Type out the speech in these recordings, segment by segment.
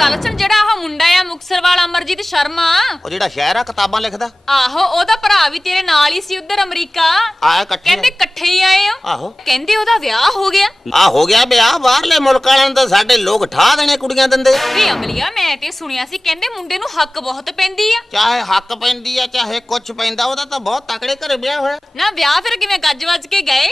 ਗੱਲ ਸੁਣ ਜਿਹੜਾ ਆਹ ਮੁੰਡਾ ਆ ਮੁਕਸਰ ਵਾਲਾ ਅਮਰਜੀਤ ਸ਼ਰਮਾ। ਉਹ ਜਿਹੜਾ ਸ਼ਹਿਰ ਆ ਕਿਤਾਬਾਂ ਲਿਖਦਾ? ਆਹੋ ਉਹਦਾ ਭਰਾ ਵੀ ਤੇਰੇ ਨਾਲ ਹੀ ਸੀ ਉਧਰ ਅਮਰੀਕਾ। ਆਇਆ ਇਕੱਠੇ? ਕਹਿੰਦੇ ਇਕੱਠੇ ਹੀ ਆਏ ਹੋ। ਆਹੋ। ਕਹਿੰਦੇ ਉਹਦਾ ਵਿਆਹ ਹੋ ਗਿਆ। ਆ ਹੋ ਗਿਆ ਵਿਆਹ ਬਾਹਰਲੇ ਮੁਲਕ ਵਾਲਿਆਂ ਤਾਂ ਸਾਡੇ ਲੋਕ ਠਾ ਦੇਣੇ ਕੁੜੀਆਂ ਦਿੰਦੇ ਵੀ ਅਮਲੀਆ ਮੈਂ ਤੇ ਸੁਣਿਆ ਸੀ ਕਹਿੰਦੇ ਮੁੰਡੇ ਨੂੰ ਹੱਕ ਬਹੁਤ ਪੈਂਦੀ ਆ। ਚਾਹੇ ਹੱਕ ਪੈਂਦੀ ਆ ਚਾਹੇ ਕੁਛ ਪੈਂਦਾ ਉਹਦਾ ਤਾਂ ਬਹੁਤ ਤਕੜੇ ਘਰੇ ਵਿਆਹ ਹੋਇਆ। ਨਾ ਵਿਆਹ ਫਿਰ ਕਿਵੇਂ ਗੱਜ ਵੱਜ ਕੇ ਗਏ?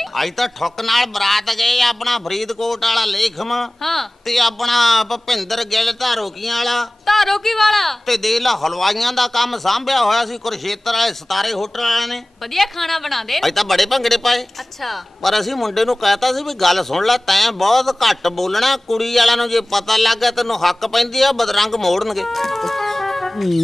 ਅੱਜ ਤਾਂ ਠੁੱਕ ਨਾਲ ਬਰਾਤ ਗਏ ਆਪਣਾ ਫਰੀਦਕੋਟ ਵਾਲਾ ਲੇਖਮਾ। ਹਾਂ। ਤੇ ਆਪਣਾ ਭਪਿੰਦਰ ਗਿੱਲ ਧਾਰੋਕੀਆਂ ਵਾਲਾ। ਧਾਰੋ ਕੀ ਵਾਲਾ? ਤੇ ਦੇ ਲਾ ਹਲਵਾਈਆਂ ਦਾ ਕੰਮ ਸਾਂਭਿਆ ਹੋਇਆ ਸੀ ਕੁਰਸ਼ੇਤਰ ਵਾਲੇ ਸਤਾਰੇ ਹੋਟਲ ਵਾਲਿਆਂ ਨੇ। ਵਧੀਆ ਖਾਣਾ ਬਣਾਉਂਦੇ ਨੇ? ਅੱਜ ਤਾਂ ਬੜੇ ਭੰਗੜੇ ਪਾਏ। ਅੱਛਾ। ਪਰ ਅਸੀਂ ਮੁੰਡੇ ਨੂੰ ਕਹਿਤਾ ਸੀ ਵੀ ਗੱਲ ਸੁਣ ਲੈ ਤੈਂ ਬਹੁਤ ਘੱਟ ਬੋਲਣਾ ਕੁੜੀ ਵਾਲਿਆਂ ਨੂੰ ਜੇ ਪਤਾ ਲੱਗ ਗਿਆ ਤੈਨੂੰ ਹੱਕ ਪੈਂਦੀ ਆ ਬਦਰੰਗ ਮੋੜਨਗੇ।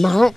ਮਾਂ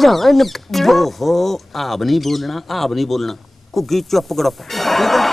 ਜਾਨ ਓਹੋ ਆਬ ਨਹੀਂ ਬੋਲਣਾ ਆਬ ਨਹੀਂ ਬੋਲਣਾ। ਘੁੱਗੀ ਚੁੱਪ ਕਰੋ। ਠੀਕ ਹੈ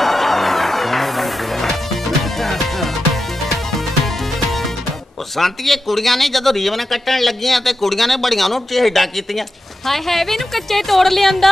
ਉਹ ਸੰਤੀਏ ਕੁੜੀਆਂ ਨੇ ਜਦੋਂ ਰੀਵਨ ਕੱਟਣ ਲੱਗੀਆਂ ਤੇ ਕੁੜੀਆਂ ਨੇ ਬੜੀਆਂ ਨੂੰ ਚਿਹੜਾ ਕੀਤੀਆਂ। ਹਾਏ ਹਾਏ ਵੀ ਇਹਨੂੰ ਕੱਚੇ ਤੋੜ ਲਿਆਂਦਾ।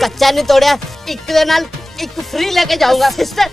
ਕੱਚਾ ਨਹੀਂ ਤੋੜਿਆ ਇੱਕ ਦੇ ਨਾਲ ਇੱਕ ਫ੍ਰੀ ਲੈ ਕੇ ਜਾਊਂਗਾ ਸਿਸਟਰ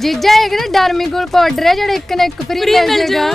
ਜੀਜਾ ਇਹ ਕਿਹੜਾ ਡਰਮੀਗੋਲ ਪਾਊਡਰ ਹੈ ਜਿਹੜਾ ਇੱਕ ਨਾ ਇੱਕ ਫ੍ਰੀ ਮਿਲ ਜਾਏਗਾ?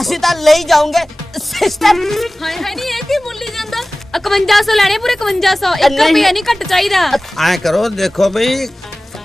ਅਸੀਂ ਤਾਂ ਲੈ ਹੀ ਜਾਊਂਗੇ ਸਿਸਟਰ ਹਾਏ ਹਾਏ ਨਹੀਂ ਇਹ ਕੀ ਬੋਲੀ ਜਾਂਦਾ? 5100 ਲੈਣੇ ਪੂਰੇ 5100 1 ਨਹੀਂ। ਰੁਪਿਆ ਨਹੀਂ ਘੱਟ ਚਾਹੀਦਾ। ਐ ਕਰੋ ਦੇਖੋ ਬਈ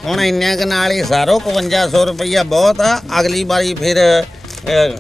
ਹੁਣ ਇੰਨੇ ਕ ਨਾਲ ਹੀ ਸਾਰੋ 5500 ਰੁਪਈਆ ਬਹੁਤ ਆ ਅਗਲੀ ਵਾਰੀ ਫਿਰ ਚੱਲ।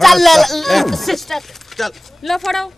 ਲੈ ਲੈ, ਸਿਸਟਰ। ਚੱਲ। ਲੋ ਫੜੋ।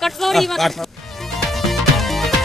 ਕੱਟ ਦੋ ਰੀਵਨ ਕੱਟ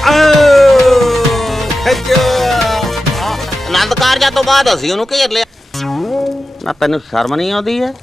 ਆਓ ਖੱਜੋ ਆਨੰਦ ਕਾਰਜਾਂ ਤੋਂ ਬਾਅਦ ਅਸੀਂ ਉਹਨੂੰ ਘੇਰ ਲਿਆ। ਨਾ ਤੈਨੂੰ ਸ਼ਰਮ ਨਹੀਂ ਆਉਂਦੀ ਹੈ?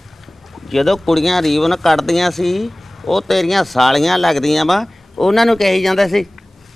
ਜਦੋਂ ਕੁੜੀਆਂ ਰੀਵਨ ਕੱਟਦੀਆਂ ਸੀ ਉਹ ਤੇਰੀਆਂ ਸਾਲੀਆਂ ਲੱਗਦੀਆਂ ਵਾ ਉਹਨਾਂ ਨੂੰ ਕਹੀ ਜਾਂਦਾ ਸੀ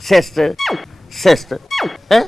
ਸਿਸਟਰ ਸਿਸਟਰ ਹੈ?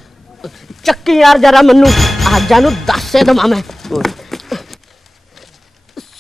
ਚੱਕੀ ਯਾਰ ਜਰਾ ਮੈਨੂੰ। ਆਜਾਂ ਨੂੰ ਦੱਸੇ ਦਵਾਂ ਮੈਂ।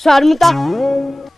ਸ਼ਰਮ ਤਾਂ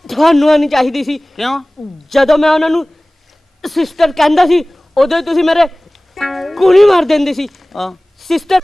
ਤੁਹਾਨੂੰ ਆਣੀ ਚਾਹੀਦੀ ਸੀ। ਕਿਉਂ? ਜਦੋਂ ਮੈਂ ਉਹਨਾਂ ਨੂੰ ਸਿਸਟਰ ਕਹਿੰਦਾ ਸੀ ਉਦੋਂ ਹੀ ਤੁਸੀਂ ਮੇਰੇ ਕੁੜੀ ਮਾਰ ਦਿੰਦੇ ਸੀ। ਆ ਸਿਸਟਰ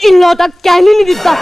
ਇਨਲੋ ਤਾਂ ਕਹਿ ਨਹੀਂ ਦਿੱਤਾ।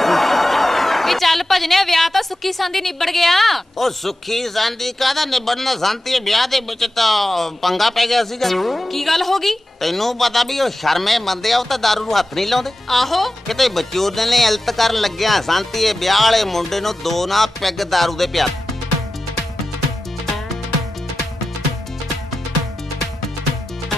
ਵੀ ਚੱਲ ਭਜਨੇ ਵਿਆਹ ਤਾਂ ਸੁੱਕੀ ਸੰਦੀ ਨਿਬੜ ਗਿਆ। ਉਹ ਸੁਖੀ ਸੰਦੀ ਕਾਹਦਾ ਨਿਬੜਨਾ? ਸੰਤੀ ਵਿਆਹ ਦੇ ਵਿੱਚ ਤਾਂ ਪੰਗਾ ਪੈ ਗਿਆ ਸੀਗਾ। ਕੀ ਗੱਲ ਹੋ ਗਈ? ਤੈਨੂੰ ਪਤਾ ਵੀ ਉਹ ਸ਼ਰਮੇ ਮੰਦੇ ਆ ਉਹ ਤਾਂ ਦਾਰੂ ਨੂੰ ਹੱਥ ਨਹੀਂ ਲਾਉਂਦੇ। ਆਹੋ। ਕਿਤੇ ਬਚੂਰ ਨੇ ਇਲਤ ਕਰਨ ਲੱਗਿਆ ਸੰਤੀ ਇਹ ਵਿਆਹ ਵਾਲੇ ਮੁੰਡੇ ਨੂੰ ਦੋ ਨਾ ਪੈਗ ਦਾਰੂ ਦੇ ਪਿਆ।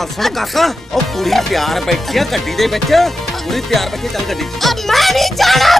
ਗੱਲ ਸੁਣ ਕਾਕਾ। ਉਹ ਕੁੜੀ ਤਿਆਰ ਬੈਠੀ ਆ ਗੱਡੀ ਦੇ ਵਿੱਚ। ਕੁੜੀ ਤਿਆਰ ਬੈਠੀ ਚੱਲ ਗੱਡੀ 'ਚ। ਮੈਂ ਨਹੀਂ ਜਾਣਾ।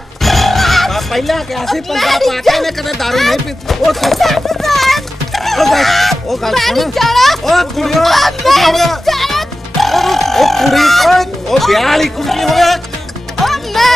ਆ ਪਹਿਲਾਂ ਕਿਹਾ ਸੀ ਪੰਗਾ ਪਾ ਕੇ ਨੇ ਕਦੇ ਦਾਰੂ ਨਹੀਂ ਪੀਤੀ। ਉਹ ਤੂੰ ਉਹ ਗੱਲ ਉਹ ਗੱਲ ਮੈਂ ਨਹੀਂ ਜਾਣਾ। ਉਹ ਕੁੜੀ ਉਹ ਕੁੜੀ ਉਹ ਵਿਆਹ ਵਾਲੀ ਕੁੜੀ ਹੋਇਆ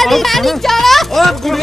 ਨਹੀਂ ਮੈਂ ਨਹੀਂ ਜਾਣਾ ਉਹ ਕੁੜੀ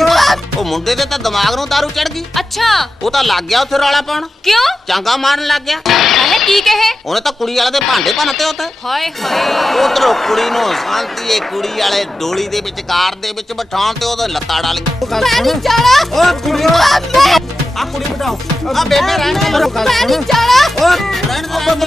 ਉਹ ਮੁੰਡੇ ਦੇ ਤਾਂ ਦਿਮਾਗ ਨੂੰ ਦਾਰੂ ਚੜ ਗਈ। ਅੱਛਾ। ਉਹ ਤਾਂ ਲੱਗ ਗਿਆ ਉੱਥੇ ਰੌਲਾ ਪਾਉਣ। ਕਿਉਂ? ਚਾਂਗਾ ਮਾਰਨ ਲੱਗ ਗਿਆ। ਹਾਏ ਕੀ ਕਹੇ? ਉਹਨੇ ਤਾਂ ਕੁੜੀ ਵਾਲੇ ਦੇ ਭਾਂਡੇ ਭੰਨਤੇ ਉੱਥੇ। ਹਾਏ ਹਾਏ। ਉਧਰੋਂ ਕੁੜੀ ਨੂੰ ਸ਼ਾਂਤੀ ਇਹ ਕੁੜੀ ਵਾਲੇ ਡੋਲੀ ਦੇ ਵਿੱਚ ਕਾਰ ਦੇ ਵਿੱਚ ਬਿਠਾਉਣ ਤੇ ਉਹਦੇ ਲੱਤਾਂ ਡਾਲ ਗਈ। ਮੈਂ ਨਹੀਂ ਜਾਣਾ ਉਹ ਕੁੜੀ ਆ ਕੁੜੀ ਬਿਠਾਓ। ਆ ਬੇਬੇ ਰਹਿਣ ਦੇ। ਮੈਂ ਨਹੀਂ ਜਾਣਾ ਉਹ ਰਹਿਣ ਦੇ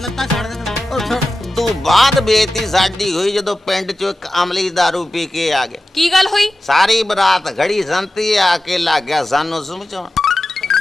ਲੱਤਾਂ ਛੱਡ ਦੇ। ਤੂੰ ਬਾਅਦ ਬੇਇੱਜ਼ਤੀ ਸਾਡੀ ਹੋਈ ਜਦੋਂ ਪਿੰਡ ਚੋਂ ਇੱਕ ਅਮਲੀ ਦਾਰੂ ਪੀ ਕੇ ਆ ਗਿਆ ਕੀ ਗੱਲ ਹੋਈ? ਸਾਰੀ ਬਰਾਤ ਖੜੀ ਸੰਤੀ ਆ ਕੇ ਲੱਗ ਗਿਆ ਸਾਨੂੰ ਸਮਝਾਉਣ।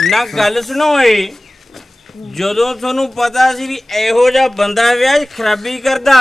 ਨਾ ਗੱਲ ਸੁਣੋ ਏ ਜਦੋਂ ਤੁਹਾਨੂੰ ਪਤਾ ਸੀ ਵੀ ਇਹੋ ਜਿਹਾ ਬੰਦਾ ਵਿਆਹ 'ਚ ਖਰਾਬੀ ਕਰਦਾ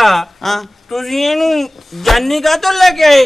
ਹਾਂ। ਤੁਸੀਂ ਇਹਨੂੰ ਜਾਨੀ ਕਾ ਤੋਂ ਲੈ ਕੇ ਆਏ?